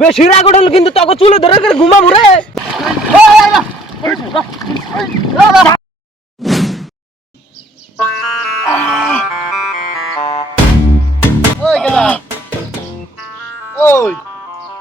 বেশি রাগ উঠল কিন্তু তোকে চুলে ধরে করে ঘুমাবো রে। ওই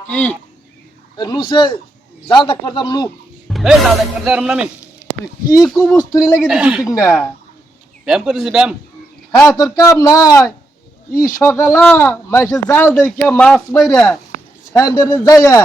কি? নুসে জাল ডাক করতাম নু। এই দাও দেখ যারম নামি কি কুবুস তুলি লাগি দিছিস ঠিক না ব্যায়াম করেছি ব্যায়াম। হ্যাঁ তোর কাম নাই। ই সকালা মাইসে জাল দেখিয়া মাছ মাইরা স্যান্ডেলে যাইয়া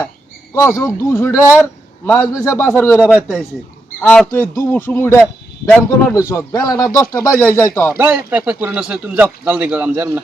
কসম দুশো টাকার মাছ বেচা বাজার করে বাইতে আইছে। আর তুই দুবু সুমুটা ব্যায়াম করবার নইছ বেলা না দশটা বাজাই যায় তোর। প্যাক প্যাক করে নছে তুমি যাও জলদি করো আমি যারম না।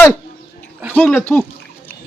এই থুক না থুক।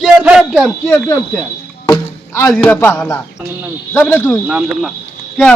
কে ব্যায়াম ট্যাম কে ব্যায়াম ট্যাম? আজিরা বাহানা। যাবি না তুই? নাম যাব না। কে?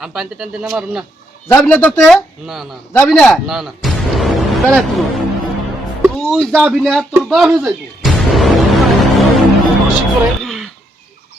আমি পানিতে টানতে না মারুম না। যাবি না তোতে? না না। যাবি না? না না। বেলা তুই। তুই যাবি না তোর বাপে যাইব।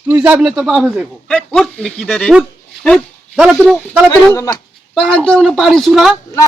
তুই যাবি না তোর বাপে যাইব। উঠ। কি উঠ উঠ। পানি না পানি সুরা না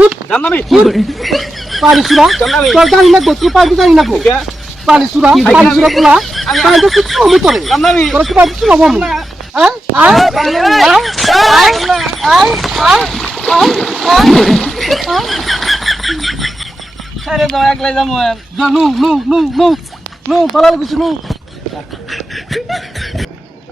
উঠ পানি। তোর জানি না পানি জানি না গো। পানি সুরা পোলা। পানি তো কিছু তোরে। তোর কি পানি কিছু দাও একলাই নু নু নু নু নু পালাল কিছু নু।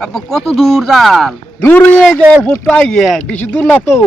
আব্বা কত দূর যান? দূর হয়ে গিয়ে বেশি দূর না তো।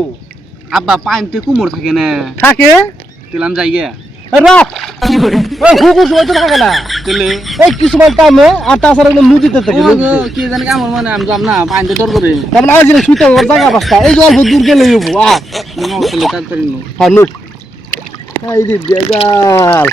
আব্বা পানিতে কুমোর থাকে না। থাকে? তেলাম যাই গিয়া রাখ। ওই হুকুর সময় তো থাকে না। তেলে এই কিছুমান টাইমে আর তাছাড়া এগুলো নদীতে থাকে কি জানি কেমন মানে আমি যাম না পানিতে ডর করে। তারপরে আজ শুতে ওর জায়গা পাঁচটা এই অল্প দূর গেলে যাব আ। তেলে তাড়াতাড়ি নো। হ্যাঁ নুট এই রে বেগাল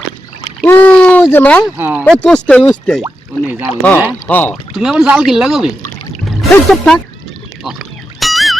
ও যে না হ্যাঁ। ও তোস্তাই ওস্তাই। জাল না। হ্যাঁ হ্যাঁ। তুমি আমার জাল কিনলা কবে?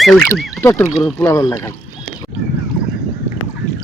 এই চুপ থাক করে পোলানোর লাগাল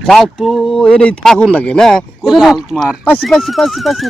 যাও তো এরই থাকুন লাগে না? কো পাইছি পাইছি পাইছি পাইছি।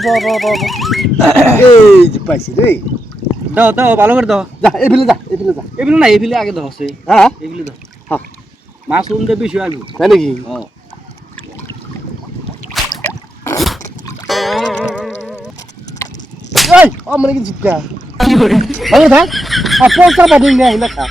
এই যে পাইছি রে। দাও দাও ভালো করে দাও। যা এফিলে যা এফিলে যা। এগুলো না এগুলি আগে দাও সে। হ্যাঁ? এগুলি দাও। হ্যাঁ মাছ উনতে বেশি আগে তাই নাকি? ও এই আমরা কি চিৎকা ভালো থাক আর পয়সা পাবি না না খা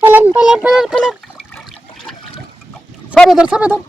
পালান পালান পালান পালান সাবে ধর সাবে ধর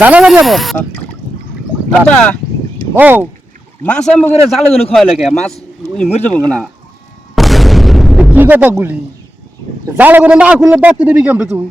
জানা যাবি আব্বা ও মাছ আমি করে জালে গুলো খাওয়াই লাগে মাছ মরে যাব না কি কথা গুলি জালে করে না খুললে বাতি দিবি কেমবে তুই?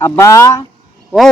আব্বা ও।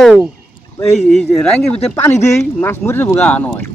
এই রাঙ্গের ভিতরে পানি দেই মাছ মরে যাব গা নয়।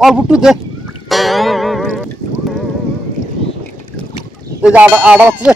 অল্প একটু দে এই যে আটা আটা হচ্ছে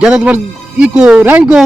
যেটা তোমার ইকো রাইকো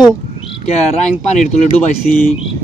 কে রাং পানির তলে ডুবাইছি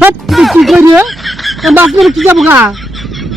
হাত তুই কি করি রে মাছ মেরে কি যাব গা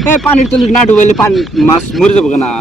এ পানির তলে না ডুবাইলে পানি মাছ মরে যাব না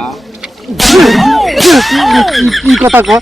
কি কথা কর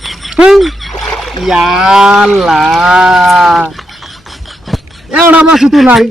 এওড়া মাছ তো নাই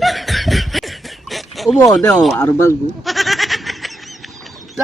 ও বো দেও আর বাজবো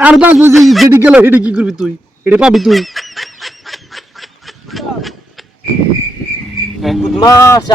আর বাস বুঝি যেটি গেল হেঁটে কি করবি তুই হেঁটে পাবি তুই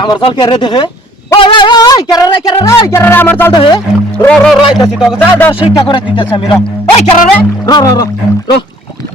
আমার জাল কে দেখে ওই ওই ওই কেরে রে কেরে রে কেরে রে আমার জাল দেখে র র র আইতাছি তো জাল দাও শিক্ষা করে দিতেছি আমি র। ওই কেরে রে র র র। র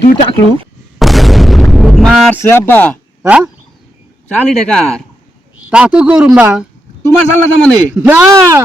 দুই টাকলু। মারছে আব্বা। হ্যাঁ? চালি টাকার তা তো করুম না তোমার জাল না মানে না।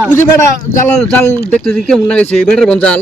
বুঝি বেটা জাল জাল দেখতে কেমন লাগেছে বেটার বন জাল।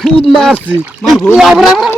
খুদ মারছি। মারবো, ও, আবার, আবার,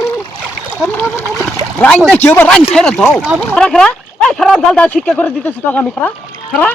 রাং দেখিও বা রাং ছেড়ে দাও। খারা খারা এই খারা জাল দা শিক্ষা করে দিতেছি তোকে আমি খারা খারা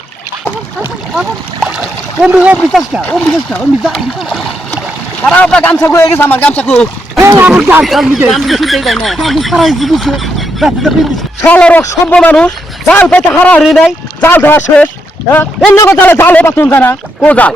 অসভ্য মানুষ জাল পাইতে হারাহারি নাই জাল জালে জালে জানা কো জাল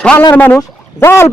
শালার মানুষ জাল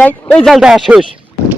নাই। এই জালটা শেষ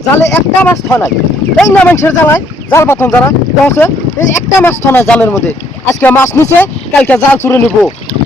জালে একটা মাছ থনাই এই না মানুষের জ্বালায় জাল পাতন আছে এই একটা মাছ থনাই জালের মধ্যে। আজকে মাছ নিচে কালকে জাল চুরে নিব।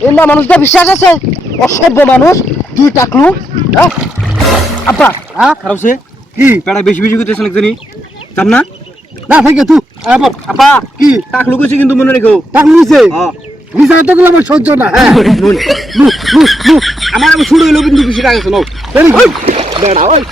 এই না মানুষটা বিশ্বাস আছে অসভ্য মানুষ দুই টাকলু হ্যাঁ? আব্বা হ্যাঁ? খারাপ সে? কি পেড়া বেশি বেশি করতেছ নাকি জান? না? না থাকে তুই আবার আব্বা কি টাকলু কইছি কিন্তু মনে রেখো। টাকলু হ্যাঁ নিছে তো গুলো আমার সহ্য না হ্যাঁ? নু নু নু আমার আমি শুরু হইল কিন্তু বেশি টাকা ভেরি বেড়া ওই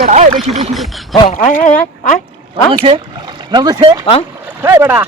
বেড়া বেশি বেশি। হ্যাঁ আয় আয় আয় আয়। নামছে নামছে হ্যাঁ? এই বেড়া।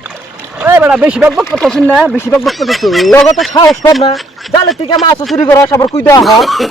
এই বেড়া বেশি বক বক করতেছিস না বেশি বক বক করতেছিস লগো তো সাহস কম না জালে থেকে মাছ চুরি করা সবার কুই দেওয়া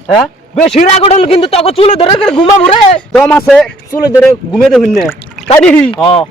হ্যাঁ বেশি রাগ উঠল কিন্তু তোকে চুলে ধরে করে ঘুমাবো রে দম আছে চুলে ধরে ঘুমিয়ে দেবেন না তাই দেখি হ্যাঁ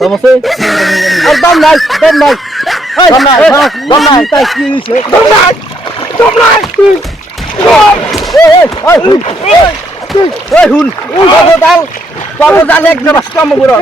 দম আছে আর দম নাই দম নাই দম নাই দম নাই তাই কি হইছে দম নাই দম নাই এই হুন বাবু দাও বাবু জাল একদম কাম করো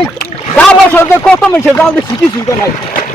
যা বছর কত মেছে জাল দিয়ে শিখেছি তো নাই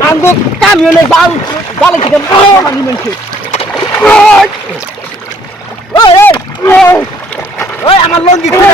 আঙ্গো কামি হলে জাল জালে থেকে মানি ওই আমার লঙ্গি খুলে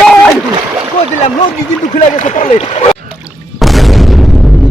দিলাম লঙ্গি কিন্তু খুলে গেছে তলে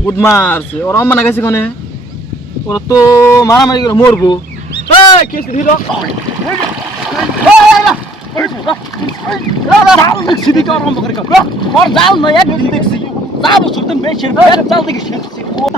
গুড মারছে ওরা মানা গেছে কোনে ওরা তো মারামারি করে মরবো এই কেস দিল জাল নয় একদিন দেখছি যা বছর তো মেশের জাল দেখি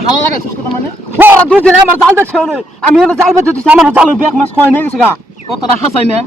হালা লাগাইছিস কথা মানে ওরা দুদিন আমার জাল দেখছে ওনে আমি ওনে জাল বেঁধে দিচ্ছি আমার জালের ব্যাগ মাছ খয় নিয়ে গেছে গা। কথাটা হাসাই না।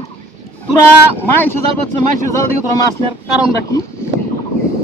তোরা মাইসে জাল পাচ্ছে মাইসে জাল দেখে তোরা মাছ নেওয়ার কারণটা কি?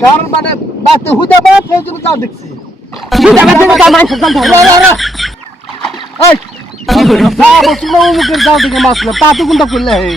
কারণ মানে বাতে হুদা বা সেই জন্য যাও দেখছি। দুটা বেঁধে দিচ্ছি আমার জাল ধরে এই কি করি যা বসু না অমুকের যাও দেখে মাছ না তা তো কোনটা করলে হে।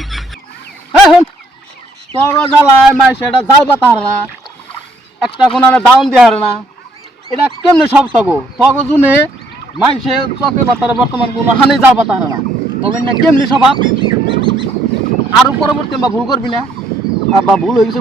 হ্যাঁ হন তোরা জ্বালায় মাইসে এটা জাল পাতা হারে। না একটা কোনো দাউন দিয়ে হারে না। এটা কেমনে সব তগো? তগো জুনে মাইসে চকে পাতারে বর্তমান কোনো হানি পাতা হারে না। তবে না কেমনি স্বভাব আরও পরবর্তী বা ভুল করবি না। বা ভুল হয়ে গেছে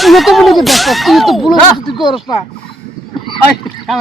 তুই তো বলে কি ব্যস্ত তুই তো বলে তুই করস না।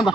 দা